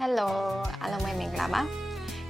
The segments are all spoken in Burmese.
ဟယ်လိုအားလုံးပဲမင်္ဂလာပါ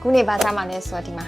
ခုနေ့ဘာသာမှလဲဆိုတော့ဒီမှာ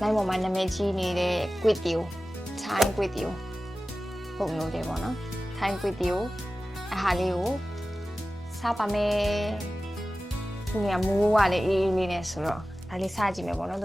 line ပေါ်မှာနာမည်ကြီးနေတဲ့ quiz တီကို Thai quiz တီကိုပုံလို့တယ်ပေါ့နော် Thai quiz တီကိုအဟာလေးကိုစားပါမယ်ခုနေ့ကမိုးကလည်းအေးအေးလေးနဲ့ဆိုတော့ဒါလေးစားကြည့်မယ်ပေါ့နော်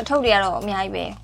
အထုပ်တွေကတော့အများကြီးပဲ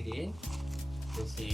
စော်လေးတွေသူစီ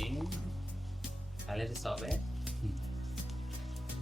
ဒါလည်းတစ်စော်ပဲ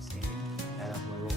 စီဒါတော့မလို့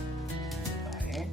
ပါတယ်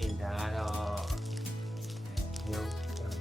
အင်ဒါကတော့မျိုး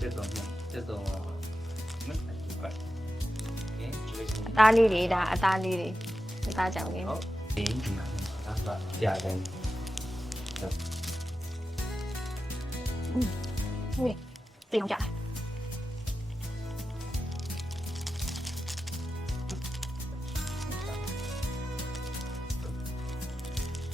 တက်တော့တက်တော့မတ်တူပါကဲကျွေးစအသားလေးတွေဒါအသား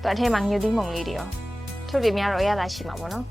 သူအထက်မှာငြူသီးမုံလေးတွေရောထုတ်တွေများတော့အရသာရှိမှာပေါ့နော်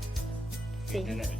ဒီနေ့နော်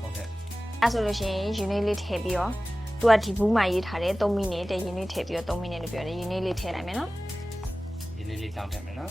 ဟုတ်ကဲ့အဲဆိုလို့ရှိရင်ယူနစ်လေးထည့်ပြီးတော့သူကဒီဘူးမှာရေးထားတယ်3မိနစ်တဲ့ယူနစ်ထည့်ပြီးတော့3မိနစ်လို့ပြောတယ်ယူနစ်လေးထည့်လိုက်မယ်နော်ဒီနေ့လေးတောင်းတယ်မယ်နော်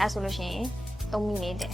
အဲဆိုလို့ရှိရင်3မိနစ်တဲ့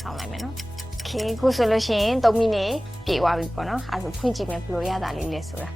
ဆောင်းလိုက်မယ်နော်โอเคခုဆိုလို့ရှိရင်3မိနစ်ပြည့်သွားပြီပေါ့နော်အဲဆိုဖွင့်ကြည့်မယ်ဘယ်လိုရတာလေးလဲဆိုတာ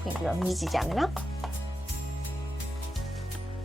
ဖွင့်ပြီးတော့မြည်ကြည့်ကြမယ်နော်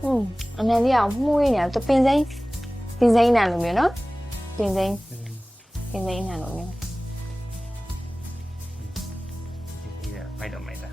ဟွန်းအမှန်လေးအောင်မှုရနေတော့ပင်စိမ့်ပင်စိမ့်နာလိုမျိုးနော်ပင်စိမ့်ပင်စိမ့်နာလိုမျိုး ဒီကမိုက်တော့မိုက်တာ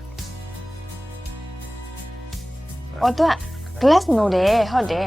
အော်သူက glass နိုးတယ်ဟုတ်တယ်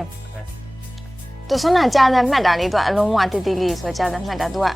သူဆွမ်းနာကြာတယ်မှတ်တာလေးသူကအလုံးဝတိတိလေးဆိုကြာတယ်မှတ်တာသူက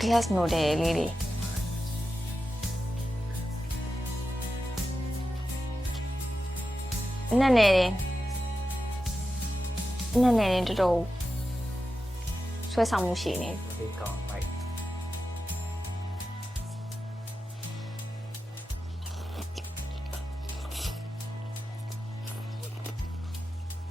glass နိုးတယ်လေးလေးနက်နေတယ်နက်နေတယ်တော်တော်ဆွဲဆောင်မှုရှိနေဒီကောင်မိုက်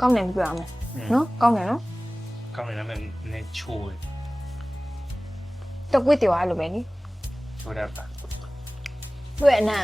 ကောင်းတယ်ပြောရမယ် နော်ကောင်းတယ်နော်ကောင်းတယ်ဒါပေမဲ့နည်းချိုးတယ်တော့ကွေးတယ်အဲ့လိုပဲနိချိုးတတ်တာသူ့ရဲ့အနံ့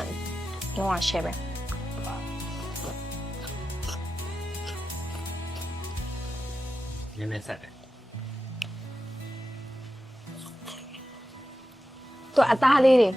တော့ share ပဲနည်းနည်းဆက်တယ်သူအသားလေးတွေ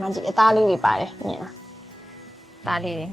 မကြည့်အသားလေးတွေပါတယ်မြင်လားအသားလေးတွေ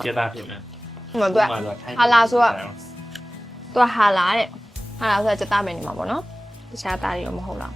ပြတာဖြစ်မယ်ဟိုမှာသူက ဟာလာဆိုတော့သူကဟာလာတဲ့ဟာလာဆိုတာစက်သားပဲနေမှာပေါ့နော်တခြားသားတွေတော့မဟုတ်တော့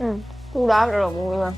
อืมသူလားတော်တော်ဘူးပဲ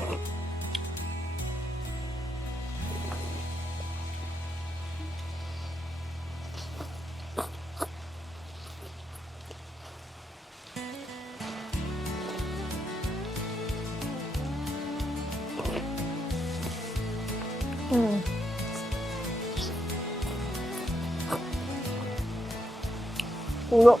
ဘူးလို့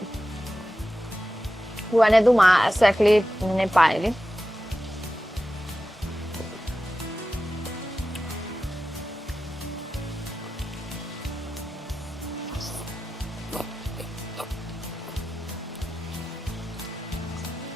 ဘူးကလည်းသူ့မှာအဆက်ကလေးနည်းနည်းပါတယ်လေ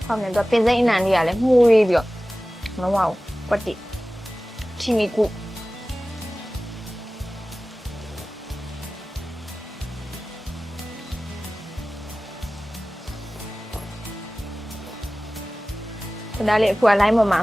ဟုတ်တယ်သူကပင်စိမ့်အနံလေးကလည်းမှုရေးပြီးတော့မဝဘူးကွက်တိချီမီကု ဒါလေးအခုက line ပေါ်မှာ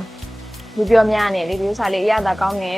လူပြောများနေလေဒီဥစ္စာလေးအရသာကောင်းနေ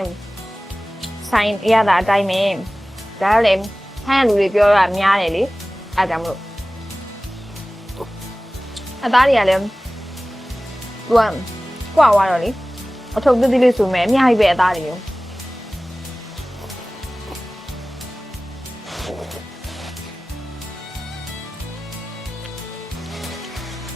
ဆိုင်အရသာအတိုင်းပဲဒါလည်းထိုင်းကလူတွေပြောတာများတယ်လေအားကြောင့်မလို့အသားတွေကလည်းသူကကွာသွားတော့လေအထုပ်သေးသေးလေးဆိုမဲ့အများကြီးပဲအသားတွေရော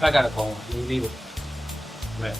ဘက်ကတော့ခေါင်းလေးလေးလို့မဲ့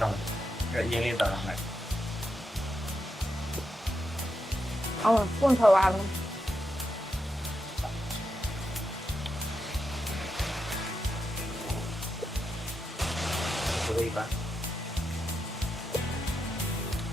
တောင်းတယ်ရင်းလေးတားလိုက်အောင်ပွန့်ထွက်သွားမယ်ဆိုလေးပါ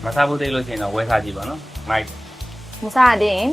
မစားဘူးသေးလို့ရှိရင်တော့ဝဲစားကြည့်ပါနော်မိုက်မစားသေးရင်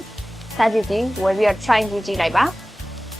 စားကြည့်ကြည့်ဝယ်ပြီးတော့ try ကြည့်ကြည့်လိုက်ပါ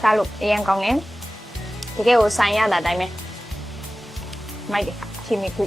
စားလို့အရင်ကောင်းတယ် တကယ်ကိုဆိုင်ရတာတိုင်းပဲမိုက်တယ်ချီမီခွ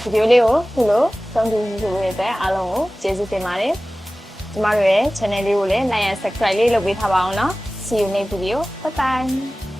ဗီဒီယိုလေးကိုခုလိုဆုံးဖြတ်ကြည့်လို့ရတဲ့အားလုံးကိုကျေးဇူးတင်ပါတယ်ကျမတို့ရဲ့ channel လေးကိုလည်း like and subscribe လေးလုပ်ပေးထားပါအောင်နော် see you next video bye bye